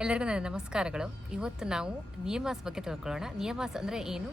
ಎಲ್ಲರಿಗೂ ನನ್ನ ನಮಸ್ಕಾರಗಳು. ಇವತ್ತು ನಾವು ನಿಯಮಾಸ ಬಗ್ಗೆ ತಿಳ್ಕೊಳ್ಳೋಣ. ನಿಯಮಾಸ ಅಂದರೆ ಏನು?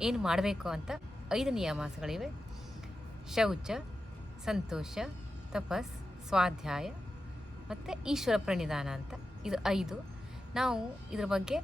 ಏನು ಮಾಡಬೇಕು ಅಂತ ಐದು ನಿಯಮಾಸಗಳಿವೆ. ಶೌಚ, ಸಂತೋಷ, ತಪಸ್, ಸ್ವಾಧ್ಯಾಯ ಮತ್ತು ಈಶ್ವರ ಪ್ರಣಿಧಾನ ಅಂತ. ಇದು ಐದು. ನಾವು ಇದ್ರ ಬಗ್ಗೆ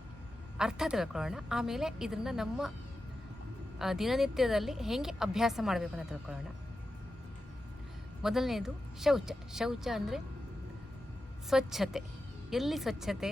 ಅರ್ಥ ತಿಳ್ಕೊಳ್ಳೋಣ. ಆಮೇಲೆ ಇದನ್ನು ನಮ್ಮ ದಿನನಿತ್ಯದಲ್ಲಿ ಹೇಗೆ ಅಭ್ಯಾಸ ಮಾಡಬೇಕು ಅಂತ ತಿಳ್ಕೊಳ್ಳೋಣ. ಮೊದಲನೇದು ಶೌಚ. ಶೌಚ ಅಂದರೆ ಸ್ವಚ್ಛತೆ. ಎಲ್ಲಿ ಸ್ವಚ್ಛತೆ?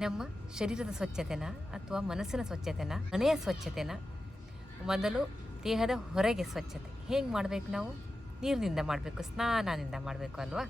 ನಮ್ಮ ಶರೀರದ ಸ್ವಚ್ಛತೆನ ಅಥವಾ ಮನಸ್ಸಿನ ಸ್ವಚ್ಛತೆನ? ಮನೆಯ ಸ್ವಚ್ಛತೆನ? ಮೊದಲು ದೇಹದ ಹೊರಗೆ ಸ್ವಚ್ಛತೆ. ಹೇಗೆ ಮಾಡಬೇಕು ನಾವು? ನೀರಿನಿಂದ ಮಾಡಬೇಕು, ಸ್ನಾನದಿಂದ ಮಾಡಬೇಕು ಅಲ್ವಾ?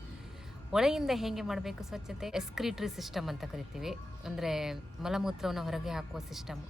ಒಳಗಿಂದ ಹೇಗೆ ಮಾಡಬೇಕು ಸ್ವಚ್ಛತೆ? ಎಸ್ಕ್ರಿಟ್ರಿ ಸಿಸ್ಟಮ್ ಅಂತ ಕರಿತೀವಿ. ಅಂದರೆ ಮಲಮೂತ್ರವನ್ನು ಹೊರಗೆ ಹಾಕುವ ಸಿಸ್ಟಮ್.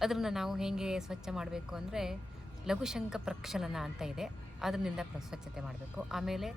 ಅದನ್ನು ನಾವು ಹೇಗೆ ಸ್ವಚ್ಛ ಮಾಡಬೇಕು ಅಂದರೆ ಲಘುಶಂಕ ಪ್ರಕ್ಷಲನ ಅಂತ ಇದೆ. ಅದರಿಂದ ಸ್ವಚ್ಛತೆ ಮಾಡಬೇಕು. ಆಮೇಲೆ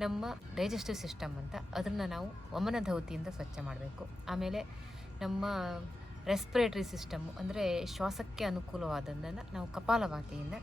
ನಮ್ಮ ಡೈಜೆಸ್ಟಿವ್ ಸಿಸ್ಟಮ್ ಅಂತ ಅದನ್ನು ನಾವು ವಮನ ಧೌತಿಯಿಂದ ಸ್ವಚ್ಛ ಮಾಡಬೇಕು. ಆಮೇಲೆ ನಮ್ಮ ರೆಸ್ಪಿರೇಟರಿ ಸಿಸ್ಟಮ್ ಅಂದರೆ ಶ್ವಾಸಕ್ಕೆ ಅನುಕೂಲವಾದದ್ದನ್ನು ನಾವು ಕಪಾಲಭಾತಿಯಿಂದ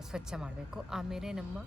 ಸ್ವಚ್ಛ ಮಾಡಬೇಕು. ಆಮೇಲೆ ನಮ್ಮ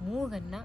ಮೂಗನ್ನು,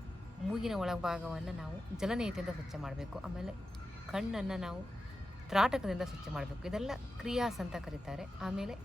ಮೂಗಿನ ಒಳಭಾಗವನ್ನು ನಾವು ಜಲನೀಯತೆಯಿಂದ ಸ್ವಚ್ಛ ಮಾಡಬೇಕು. ಆಮೇಲೆ ಕಣ್ಣನ್ನು ನಾವು ತ್ರಾಟಕದಿಂದ ಸ್ವಚ್ಛ ಮಾಡಬೇಕು. ಇದೆಲ್ಲ ಕ್ರಿಯಾಸ್ ಅಂತ ಕರೀತಾರೆ. ಆಮೇಲೆ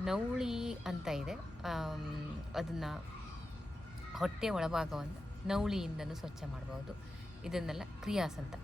ನೌಳಿ ಅಂತ ಇದೆ. ಅದನ್ನು ಹೊಟ್ಟೆ ಒಳಭಾಗವನ್ನು ನೌಳಿಯಿಂದನೂ ಸ್ವಚ್ಛ ಮಾಡ್ಬೋದು. ಇದನ್ನೆಲ್ಲ ಕ್ರಿಯಾಸ್ ಅಂತ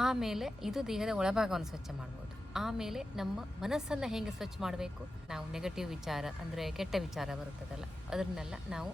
ಆಮೇಲೆ ಇದು ದೇಹದ ಒಳಭಾಗವನ್ನು ಸ್ವಚ್ಛ ಮಾಡ್ಬೋದು. ಆಮೇಲೆ ನಮ್ಮ ಮನಸ್ಸನ್ನು ಹೇಗೆ ಸ್ವಚ್ಛ ಮಾಡಬೇಕು? ನಾವು ನೆಗೆಟಿವ್ ವಿಚಾರ ಅಂದರೆ ಕೆಟ್ಟ ವಿಚಾರ ಬರುತ್ತದಲ್ಲ, ಅದನ್ನೆಲ್ಲ ನಾವು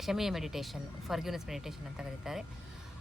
ಕ್ಷಮೆಯ ಮೆಡಿಟೇಷನ್ ಫರ್ಗ್ಯೂನೆಸ್ ಮೆಡಿಟೇಷನ್ ಅಂತ ಕರೀತಾರೆ.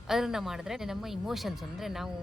ಅದನ್ನು ಮಾಡಿದ್ರೆ ನಮ್ಮ ಇಮೋಷನ್ಸ್ ಅಂದರೆ ನಾವು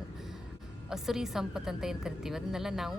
ಅಸುರಿ ಸಂಪತ್ತು ಅಂತ ಏನು ಕರಿತೀವಿ? ಅದನ್ನೆಲ್ಲ ನಾವು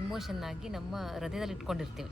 ಇಮೋಷನ್ನಾಗಿ ನಮ್ಮ ಹೃದಯದಲ್ಲಿ ಇಟ್ಕೊಂಡಿರ್ತೀವಿ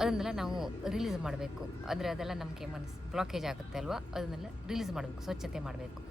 ಅದನ್ನೆಲ್ಲ ನಾವು ರಿಲೀಸ್ ಮಾಡಬೇಕು. ಅಂದರೆ ಅದೆಲ್ಲ ನಮಗೆ ಮನಸ್ಸು ಬ್ಲಾಕೇಜ್ ಆಗುತ್ತೆ ಅಲ್ವಾ? ಅದನ್ನೆಲ್ಲ ರಿಲೀಸ್ ಮಾಡಬೇಕು, ಸ್ವಚ್ಛತೆ ಮಾಡಬೇಕು.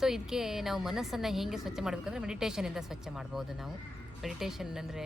ಸೊ ಇದಕ್ಕೆ ನಾವು ಮನಸ್ಸನ್ನು ಹೇಗೆ ಸ್ವಚ್ಛ ಮಾಡಬೇಕಂದ್ರೆ ಮೆಡಿಟೇಷನಿಂದ ಸ್ವಚ್ಛ ಮಾಡ್ಬೋದು ನಾವು. ಮೆಡಿಟೇಷನ್ ಅಂದರೆ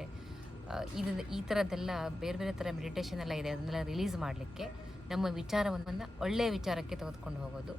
ಇದು, ಈ ಥರದ್ದೆಲ್ಲ ಬೇರೆ ಬೇರೆ ಥರ ಮೆಡಿಟೇಷನ್ ಎಲ್ಲ ಇದೆ, ಅದನ್ನೆಲ್ಲ ರಿಲೀಸ್ ಮಾಡಲಿಕ್ಕೆ ನಮ್ಮ ವಿಚಾರವನ್ನು ಒಳ್ಳೆಯ ವಿಚಾರಕ್ಕೆ ತೆಗೆದುಕೊಂಡು ಹೋಗೋದು.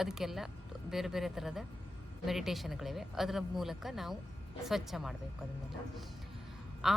ಅದಕ್ಕೆಲ್ಲ ಬೇರೆ ಬೇರೆ ಥರದ ಮೆಡಿಟೇಷನ್ಗಳಿವೆ ಅದರ ಮೂಲಕ ನಾವು ಸ್ವಚ್ಛ ಮಾಡಬೇಕು ಅದನ್ನೆಲ್ಲ.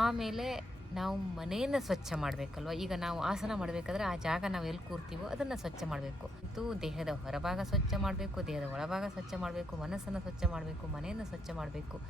ಆಮೇಲೆ ನಾವು ಮನೆಯನ್ನು ಸ್ವಚ್ಛ ಮಾಡಬೇಕಲ್ವ? ಈಗ ನಾವು ಆಸನ ಮಾಡಬೇಕಾದ್ರೆ ಆ ಜಾಗ ನಾವು ಎಲ್ಲಿ ಕೂರ್ತೀವೋ ಅದನ್ನು ಸ್ವಚ್ಛ ಮಾಡಬೇಕು. ಇದು ದೇಹದ ಹೊರಭಾಗ ಸ್ವಚ್ಛ ಮಾಡಬೇಕು, ದೇಹದ ಒಳಭಾಗ ಸ್ವಚ್ಛ ಮಾಡಬೇಕು, ಮನಸ್ಸನ್ನು ಸ್ವಚ್ಛ ಮಾಡಬೇಕು, ಮನೆಯನ್ನು ಸ್ವಚ್ಛ ಮಾಡಬೇಕು.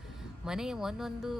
ಮನೆಯ ಒಂದೊಂದು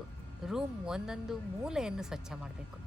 ರೂಮ್, ಒಂದೊಂದು ಮೂಲೆಯನ್ನು ಸ್ವಚ್ಛ ಮಾಡಬೇಕು.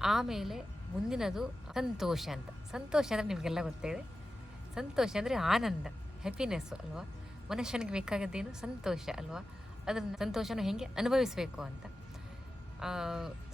ಆಮೇಲೆ ಮುಂದಿನದು ಸಂತೋಷ ಅಂತ. ಸಂತೋಷ ಅಂದರೆ ನಿಮಗೆಲ್ಲ ಗೊತ್ತಿದೆ ಸಂತೋಷ ಅಂದರೆ ಆನಂದ ಹ್ಯಾಪಿನೆಸ್ ಅಲ್ವಾ? ಮನುಷ್ಯನಿಗೆ ಬೇಕಾಗಿದ್ದೇನು ಸಂತೋಷ ಅಲ್ವಾ? ಅದನ್ನು ಸಂತೋಷನ ಹೇಗೆ ಅನುಭವಿಸಬೇಕು ಅಂತ.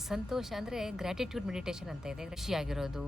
ಸಂತೋಷ ಅಂದರೆ ಗ್ರ್ಯಾಟಿಟ್ಯೂಡ್ ಮೆಡಿಟೇಷನ್ ಅಂತ ಇದೆ. ಖುಷಿಯಾಗಿರೋದು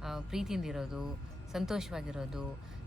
ಆ, ಪ್ರೀತಿಯಿಂದ ಇರೋದು ಸಂತೋಷವಾಗಿರೋದು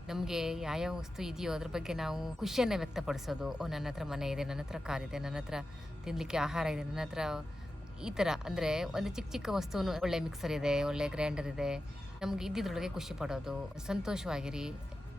ನಮಗೆ ಯಾವ ವಸ್ತು ಇದೆಯೋ ಅದ್ರ ಬಗ್ಗೆ ನಾವು ಖುಷಿಯನ್ನು ವ್ಯಕ್ತಪಡಿಸೋದು. ಓ ನನ್ನ ಹತ್ರ ಮನೆ ಇದೆ ನನ್ನ ಹತ್ರ ಕಾರ್ ಇದೆ ನನ್ನ ಹತ್ರ ತಿನ್ನಲಿಕ್ಕೆ ಆಹಾರ ಇದೆ ನನ್ನ ಹತ್ರ ಈ ಥರ ಅಂದರೆ ಒಂದು ಚಿಕ್ಕ ಚಿಕ್ಕ ವಸ್ತುನು ಒಳ್ಳೆ ಮಿಕ್ಸರ್ ಇದೆ ಒಳ್ಳೆ ಗ್ರೈಂಡರ್ ಇದೆ. ನಮಗೆ ಇದ್ದಿದ್ರೊಳಗೆ ಖುಷಿ ಪಡೋದು. ಸಂತೋಷವಾಗಿರಿ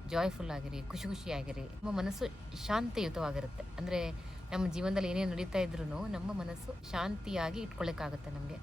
ಜಾಯ್ಫುಲ್ ಆಗಿರಿ ಖುಷಿ ಖುಷಿಯಾಗಿರಿ. ನಮ್ಮ ಮನಸ್ಸು ಶಾಂತಿಯುತವಾಗಿರುತ್ತೆ. ಅಂದರೆ ನಮ್ಮ ಜೀವನದಲ್ಲಿ ಏನೇನು ನಡೀತಾ ಇದ್ರೂ ನಮ್ಮ ಮನಸ್ಸು ಶಾಂತಿಯಾಗಿ ಇಟ್ಕೊಳ್ಳೋಕ್ಕಾಗುತ್ತೆ ನಮಗೆ.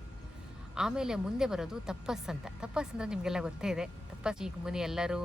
ಆಮೇಲೆ ಮುಂದೆ ಬರೋದು ತಪಸ್ ಅಂತ. ತಪಸ್ ಅಂದರೆ ನಿಮಗೆಲ್ಲ ಗೊತ್ತೇ ಇದೆ. ತಪಸ್ ಈಗ ಮುನಿ ಎಲ್ಲರೂ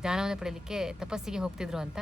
ಜ್ಞಾನವನ್ನು ಪಡೀಲಿಕ್ಕೆ ತಪಸ್ಸಿಗೆ ಹೋಗ್ತಿದ್ರು ಅಂತ.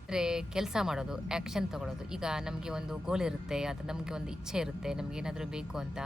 ಅಂದರೆ ಕೆಲಸ ಮಾಡೋದು ಆ್ಯಕ್ಷನ್ ತಗೊಳ್ಳೋದು ಈಗ ನಮಗೆ ಒಂದು ಗೋಲ್ ಇರುತ್ತೆ ಅಥವಾ ನಮಗೆ ಒಂದು ಇಚ್ಛೆ ಇರುತ್ತೆ, ನಮ್ಗೆ ಏನಾದರೂ ಬೇಕು ಅಂತ,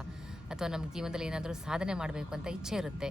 ಅಥವಾ ನಮ್ಮ ಜೀವನದಲ್ಲಿ ಏನಾದರೂ ಸಾಧನೆ ಮಾಡಬೇಕು ಅಂತ ಇಚ್ಛೆ ಇರುತ್ತೆ.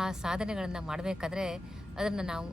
ಆ ಸಾಧನೆಗಳನ್ನು ಮಾಡಬೇಕಾದ್ರೆ ಅದನ್ನು ನಾವು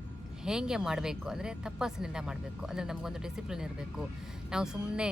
ಹೇಗೆ ಮಾಡಬೇಕು ಅಂದರೆ ತಪಾಸಣೆಯಿಂದ ಮಾಡಬೇಕು. ಅಂದರೆ ನಮಗೊಂದು ಡಿಸಿಪ್ಲಿನ್ ಇರಬೇಕು. ನಾವು ಸುಮ್ಮನೆ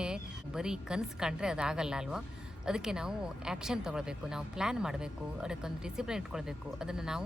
ಬರೀ ಕನಸು ಕಂಡ್ರೆ ಅದಾಗಲ್ಲ ಅಲ್ವಾ? ಅದಕ್ಕೆ ನಾವು ಆ್ಯಕ್ಷನ್ ತೊಗೊಳ್ಬೇಕು. ನಾವು ಪ್ಲ್ಯಾನ್ ಮಾಡಬೇಕು. ಅದಕ್ಕೊಂದು ಡಿಸಿಪ್ಲಿನ್ ಇಟ್ಕೊಳ್ಬೇಕು. ಅದನ್ನು ನಾವು,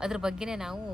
ಅದ್ರ ಬಗ್ಗೆನೇ ನಾವು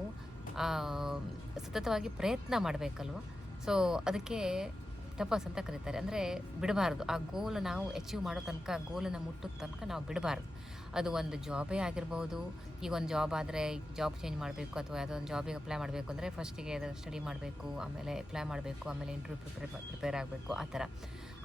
ಸತತವಾಗಿ ಪ್ರಯತ್ನ ಮಾಡಬೇಕಲ್ವ? ಸೊ ಅದಕ್ಕೆ ತಪಸ್ ಅಂತ ಕರೀತಾರೆ. ಅಂದರೆ ಬಿಡಬಾರ್ದು. ಆ ಗೋಲ್ ನಾವು ಅಚೀವ್ ಮಾಡೋ ತನಕ ಗೋಲನ್ನು ಮುಟ್ಟೋ ತನಕ ನಾವು ಬಿಡಬಾರ್ದು. ಅದು ಒಂದು ಜಾಬೇ ಆಗಿರ್ಬೋದು. ಈಗ ಒಂದು ಜಾಬ್ ಆದರೆ ಜಾಬ್ ಚೇಂಜ್ ಮಾಡಬೇಕು ಅಥವಾ ಯಾವುದೋ ಒಂದು ಜಾಬಿಗೆ ಅಪ್ಲೈ ಮಾಡಬೇಕು ಅಂದರೆ ಫಸ್ಟಿಗೆ ಅದರ ಸ್ಟಡಿ ಮಾಡಬೇಕು, ಆಮೇಲೆ ಅಪ್ಲೈ ಮಾಡಬೇಕು, ಆಮೇಲೆ ಇಂಟರ್ವ್ಯೂ ಪ್ರಿಪೇರ್ ಪ್ರಿಪೇರ್ ಆಗಬೇಕು, ಆ ಥರ.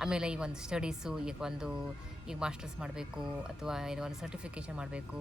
ಆಮೇಲೆ ಈ ಒಂದು ಸ್ಟಡೀಸು ಈಗ ಒಂದು, ಈಗ ಮಾಸ್ಟರ್ಸ್ ಮಾಡಬೇಕು, ಅಥವಾ ಏನೋ ಒಂದು ಸರ್ಟಿಫಿಕೇಷನ್ ಮಾಡಬೇಕು,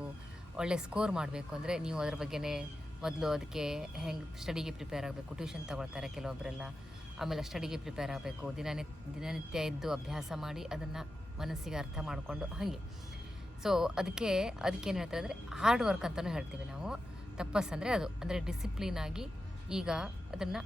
ಒಳ್ಳೆ ಸ್ಕೋರ್ ಮಾಡಬೇಕು ಅಂದರೆ ನೀವು ಅದ್ರ ಬಗ್ಗೆನೇ ಮೊದಲು ಅದಕ್ಕೆ ಹೆಂಗೆ ಸ್ಟಡಿಗೆ ಪ್ರಿಪೇರ್ ಆಗಬೇಕು ಟ್ಯೂಷನ್ ತಗೊಳ್ತಾರೆ ಕೆಲವೊಬ್ಬರೆಲ್ಲ ಆಮೇಲೆ ಸ್ಟಡಿಗೆ ಪ್ರಿಪೇರ್ ಆಗಬೇಕು ದಿನನಿತ್ಯ ದಿನನಿತ್ಯ ಇದ್ದು ಅಭ್ಯಾಸ ಮಾಡಿ ಅದನ್ನು ಮನಸ್ಸಿಗೆ ಅರ್ಥ ಮಾಡಿಕೊಂಡು ಹಾಗೆ. ಸೊ ಅದಕ್ಕೆ ಅದಕ್ಕೇನು ಹೇಳ್ತಾರೆ ಅಂದರೆ ಹಾರ್ಡ್ ವರ್ಕ್ ಅಂತಲೂ ಹೇಳ್ತೀವಿ ನಾವು. ತಪ್ಪಸ್ ಅಂದರೆ ಅದು. ಅಂದರೆ ಡಿಸಿಪ್ಲಿನ್ ಆಗಿ ಈಗ ಅದನ್ನು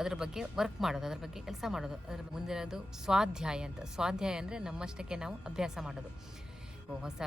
ಅದ್ರ ಬಗ್ಗೆ ವರ್ಕ್ ಮಾಡೋದು, ಅದ್ರ ಬಗ್ಗೆ ಕೆಲಸ ಮಾಡೋದು. ಅದ್ರ ಮುಂದಿನದು ಸ್ವಾಧ್ಯಾಯ ಅಂತ. ಸ್ವಾಧ್ಯಾಯ ಅಂದರೆ ನಮ್ಮಷ್ಟಕ್ಕೆ ನಾವು ಅಭ್ಯಾಸ ಮಾಡೋದು. ಹೊಸ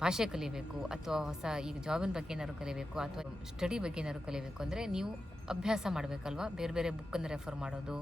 ಭಾಷೆ ಕಲಿಬೇಕು ಅಥವಾ ಹೊಸ ಈಗ ಜಾಬಿನ ಬಗ್ಗೆ ಏನಾದ್ರು ಕಲಿಬೇಕು ಅಥವಾ ಸ್ಟಡಿ ಬಗ್ಗೆ ಏನಾದ್ರು ಕಲಿಬೇಕು ಅಂದರೆ ನೀವು ಅಭ್ಯಾಸ ಮಾಡಬೇಕಲ್ವಾ? ಬೇರೆ ಬೇರೆ ಬುಕ್ಕನ್ನು ರೆಫರ್ ಮಾಡೋದು,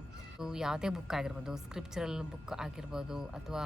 ಯಾವುದೇ ಬುಕ್ ಆಗಿರ್ಬೋದು ಸ್ಕ್ರಿಪ್ಚರಲ್ ಬುಕ್ ಆಗಿರ್ಬೋದು ಅಥವಾ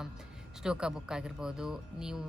ಶ್ಲೋಕ ಬುಕ್ ಆಗಿರ್ಬೋದು, ನೀವು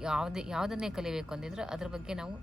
ಯಾವುದೇ, ಯಾವುದನ್ನೇ ಕಲಿಬೇಕು ಅಂದಿದ್ರೆ ಅದ್ರ ಬಗ್ಗೆ ನಾವು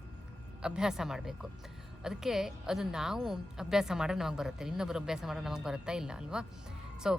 ಅಭ್ಯಾಸ ಮಾಡಬೇಕು. ಅದಕ್ಕೆ ಅದು ನಾವು ಅಭ್ಯಾಸ ಮಾಡೋದು ನಮಗೆ ಬರುತ್ತೆ. ಇನ್ನೊಬ್ಬರು ಅಭ್ಯಾಸ ಮಾಡೋದು ನಮಗೆ ಬರುತ್ತಾ ಇಲ್ಲ ಅಲ್ವಾ? ಸೊ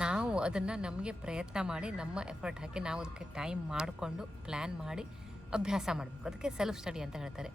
ನಾವು ಅದನ್ನು ನಮಗೆ ಪ್ರಯತ್ನ ಮಾಡಿ, ನಮ್ಮ ಎಫರ್ಟ್ ಹಾಕಿ ನಾವು ಅದಕ್ಕೆ ಟೈಮ್ ಮಾಡಿಕೊಂಡು ಪ್ಲ್ಯಾನ್ ಮಾಡಿ ಅಭ್ಯಾಸ ಮಾಡಬೇಕು. ಅದಕ್ಕೆ ಸೆಲ್ಫ್ ಸ್ಟಡಿ ಅಂತ ಹೇಳ್ತಾರೆ.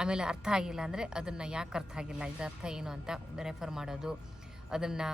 ಆಮೇಲೆ ಅರ್ಥ ಆಗಿಲ್ಲ ಅಂದರೆ ಅದನ್ನು ಯಾಕೆ ಅರ್ಥ ಆಗಿಲ್ಲ? ಇದರ ಅರ್ಥ ಏನು ಅಂತ ರೆಫರ್ ಮಾಡೋದು, ಅದನ್ನು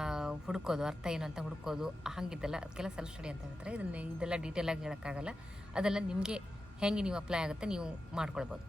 ಹುಡುಕೋದು, ಅರ್ಥ ಏನು ಅಂತ ಹುಡುಕೋದು, ಹಾಗಿದ್ದೆಲ್ಲ ಅದಕ್ಕೆಲ್ಲ ಸೆಲ್ಫ್ ಸ್ಟಡಿ ಅಂತ ಹೇಳ್ತಾರೆ. ಇದನ್ನು ಇದೆಲ್ಲ ಡೀಟೇಲಾಗಿ ಹೇಳೋಕ್ಕಾಗಲ್ಲ. ಅದೆಲ್ಲ ನಿಮಗೆ ಹೆಂಗೆ ನೀವು ಅಪ್ಲೈ ಆಗುತ್ತೆ ನೀವು ಮಾಡ್ಕೊಳ್ಬೋದು.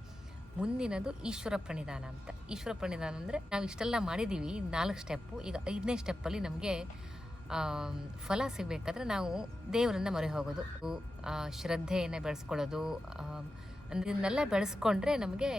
ಮುಂದಿನದು ಈಶ್ವರ ಪ್ರಣಿಧಾನ ಅಂತ. ಈಶ್ವರ ಪ್ರಣಿಧಾನ ಅಂದರೆ ನಾವು ಇಷ್ಟೆಲ್ಲ ಮಾಡಿದ್ದೀವಿ ನಾಲ್ಕು ಸ್ಟೆಪ್ಪು ಈಗ ಐದನೇ ಸ್ಟೆಪ್ಪಲ್ಲಿ ನಮಗೆ ಫಲ ಸಿಗಬೇಕಾದ್ರೆ ನಾವು ದೇವರನ್ನ ಮೊರೆ ಹೋಗೋದು. ಶ್ರದ್ಧೆಯನ್ನು ಬೆಳೆಸ್ಕೊಳ್ಳೋದು ಇದನ್ನೆಲ್ಲ ಬೆಳೆಸ್ಕೊಂಡ್ರೆ ನಮಗೆ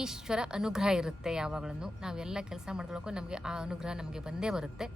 ಈಶ್ವರ ಅನುಗ್ರಹ ಇರುತ್ತೆ ಯಾವಾಗಲೂ ನಾವೆಲ್ಲ ಕೆಲಸ ಮಾಡಿದ್ರೊಳಗೂ ನಮಗೆ ಆ ಅನುಗ್ರಹ ನಮಗೆ ಬಂದೇ ಬರುತ್ತೆ.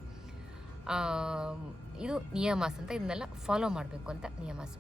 ಇದು ನಿಯಮಾಸ್ ಅಂತ ಇದನ್ನೆಲ್ಲ ಫಾಲೋ ಮಾಡಬೇಕು ಅಂತ ನಿಯಮಾಸು.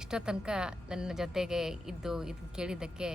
ಇಷ್ಟೋ ತನಕ ನನ್ನ ಜೊತೆಗೆ ಇದ್ದು, ಇದು ಕೇಳಿದ್ದಕ್ಕೆ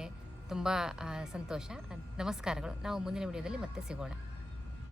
ತುಂಬ ಸಂತೋಷ. ನಮಸ್ಕಾರಗಳು. ನಾವು ಮುಂದಿನ ವಿಡಿಯೋದಲ್ಲಿ ಮತ್ತೆ ಸಿಗೋಣ.